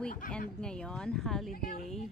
weekend ngayon, holiday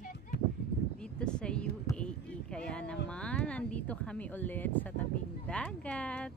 dito sa UAE. Kaya naman, andito kami ulit sa tabing dagat.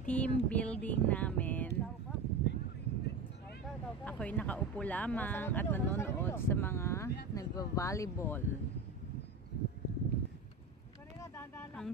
Team building namin. Ako'y nakaupo lamang at nanonood sa mga nagva-volleyball. Ang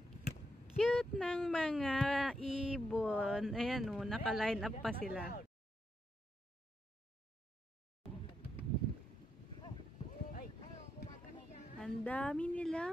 cute ng mga ibon. Ayan o, naka-line up pa sila. Ang dami nila.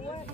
Wow!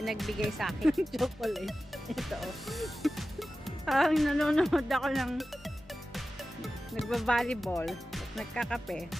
May nagbigay sa akin ng chocolate. Ito. oh. Parang nanonood ako ng nagba-volleyball at nagkakape.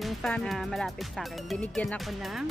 Yung family na malapit sa akin, binigyan ako ng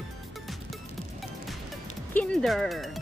Kinder.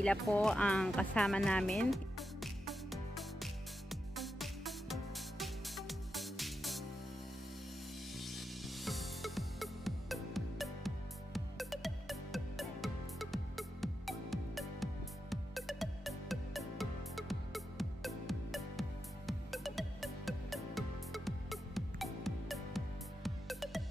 Sila po ang kasama namin.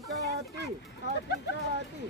Kati, ati kati.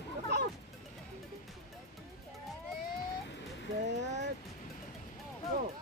Set. Go.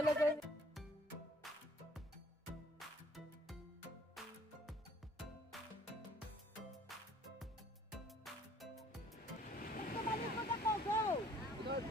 talaga. Tumalikod ako, go! Good.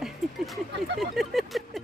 Ha, ha, ha, ha.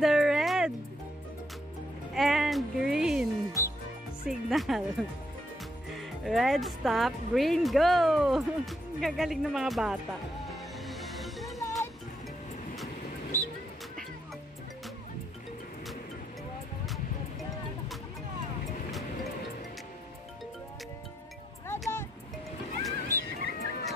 The red and green signal. Red stop, green go! Gagaling ng mga bata.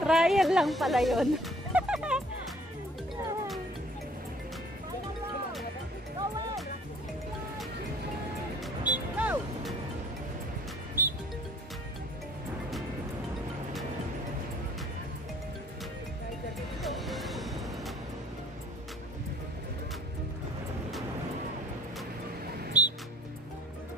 Trial lang pala yun.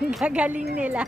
Ang gagaling nila.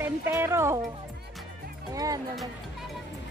Patentero. Ayan. naman.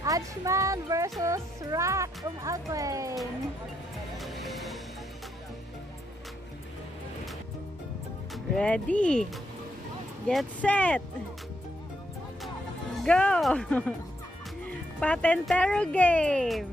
Achman versus Rock um Alquain. Ready. Get set. Go. Patentero game.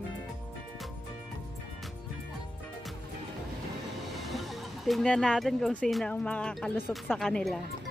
Tingnan natin kung sino ang makakalusot sa kanila.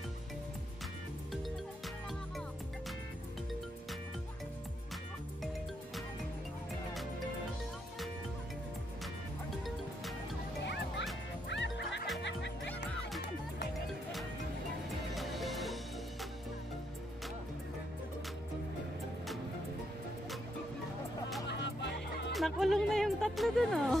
Nakulong na yung tatlo dun, oh.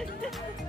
Ha ha ha!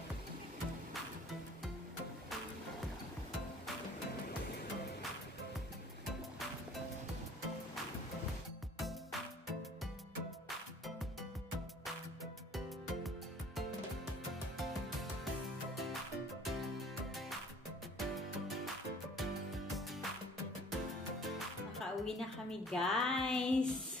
Pauwi na kami, guys.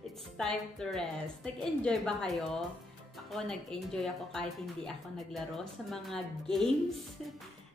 It's time to rest. Nag-enjoy ba kayo? Ako, nag-enjoy ako kahit hindi ako naglaro sa mga games.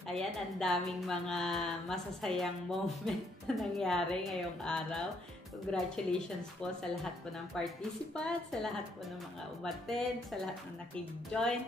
Ayan, ang daming mga masasayang moment na nangyari ngayong araw. Congratulations po sa lahat po ng participants, sa lahat po ng mga umattend, sa lahat ng nakig-join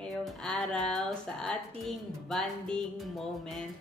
ngayong araw sa ating bonding moment.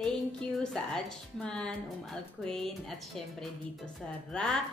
Thank you sa Ajman, Um Alquain, at syempre dito sa RAC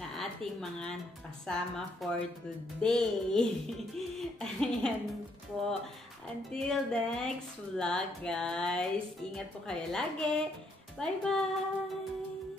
na ating mga kasama for today. Ayan po. Until next vlog, guys. Ingat po kayo lagi. Bye-bye!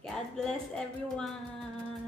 God bless everyone!